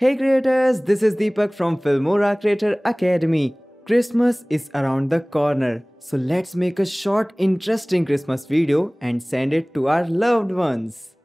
Hey creators, this is Deepak from Filmora Creator Academy. Christmas is around the corner, so let's make a short interesting Christmas video and send it to our loved ones.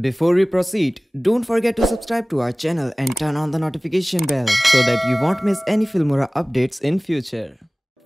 Before we proceed, don't forget to subscribe to our channel and turn on the notification bell so that you won't miss any Filmora updates in future.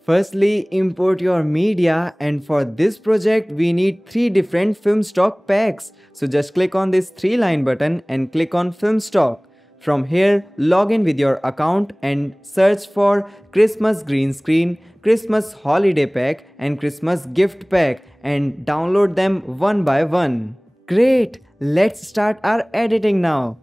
Firstly, import your media and for this project we need 3 different film stock packs. So just click on this 3 line button and click on film stock. From here, log in with your account and search for Christmas green screen, Christmas holiday pack and Christmas gift pack and download them one by one. Great! Let's start our editing now.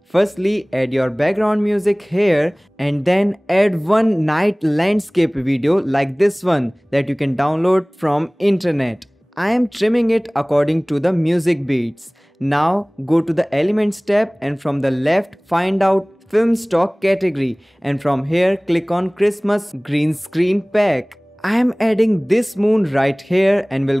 Firstly, add your background music here and then add one night landscape video like this one that you can download from internet. I am trimming it according to the music beats. Now go to the elements tab and from the left find out film stock category and from here click on Christmas green screen pack. I am adding this moon right here and will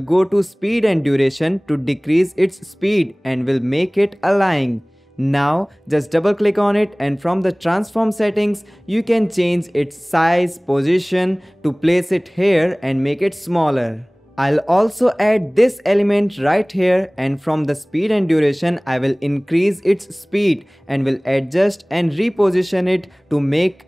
go to speed and duration to decrease its speed and will make it align. Now just double click on it and from the transform settings you can change its size, position to place it here and make it smaller. I'll also add this element right here and from the speed and duration I will increase its speed and will adjust and reposition it to make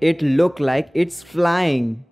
it look like it's flying.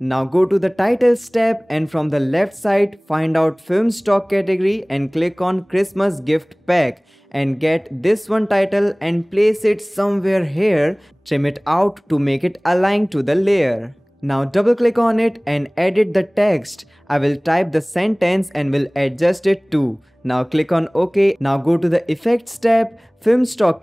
Now go to the titles tab and from the left side find out film stock category and click on Christmas gift pack and get this one title and place it somewhere here, trim it out to make it align to the layer. Now double click on it and edit the text. I will type the sentence and will adjust it too. Now click on OK. Now go to the effects tab, film stock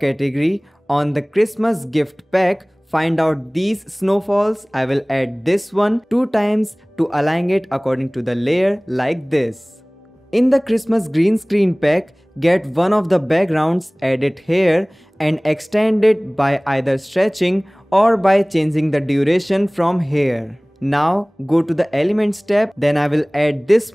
category. On the Christmas gift pack, find out these snowfalls. I will add this one two times to align it according to the layer like this. In the Christmas green screen pack, get one of the backgrounds, add it here and extend it by either stretching or by changing the duration from here. Now go to the elements tab then I will add this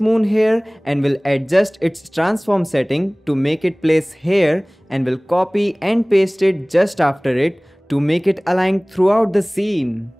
moon here and will adjust its transform setting to make it place here and will copy and paste it just after it to make it align throughout the scene.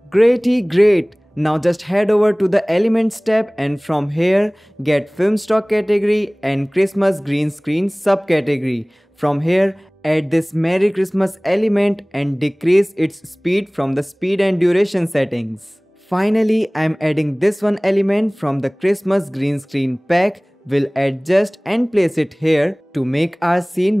Greaty great! Now just head over to the elements tab and from here get film stock category and Christmas green screen subcategory. From here add this Merry Christmas element and decrease its speed from the speed and duration settings. Finally, I am adding this one element from the Christmas green screen pack. We'll adjust and place it here to make our scene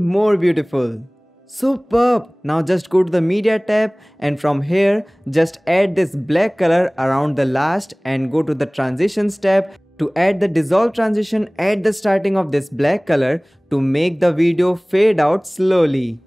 more beautiful. Superb! Now just go to the media tab and from here just add this black color around the last and go to the transitions tab to add the dissolve transition at the starting of this black color to make the video fade out slowly.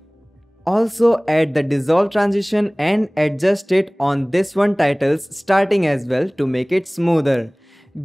Also add the dissolve transition and adjust it on this one titles starting as well to make it smoother.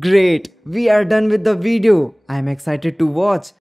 Great! We are done with the video. I am excited to watch.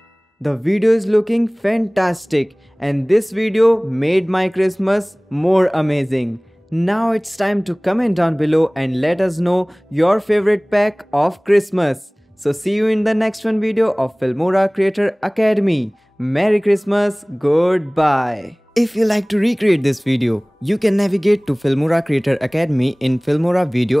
The video is looking fantastic and this video made my Christmas more amazing. Now it's time to comment down below and let us know your favorite pack of Christmas. So see you in the next one video of Filmora Creator Academy. Merry Christmas, goodbye. If you like to recreate this video, you can navigate to Filmora Creator Academy in Filmora Video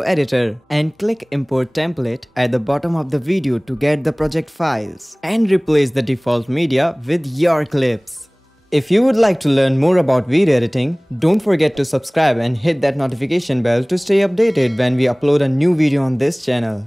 Editor and click Import Template at the bottom of the video to get the project files and replace the default media with your clips. If you would like to learn more about video editing, don't forget to subscribe and hit that notification bell to stay updated when we upload a new video on this channel.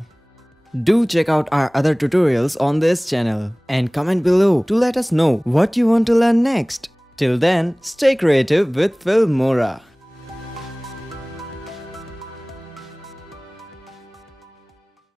Do check out our other tutorials on this channel and comment below to let us know what you want to learn next. Till then, stay creative with Filmora.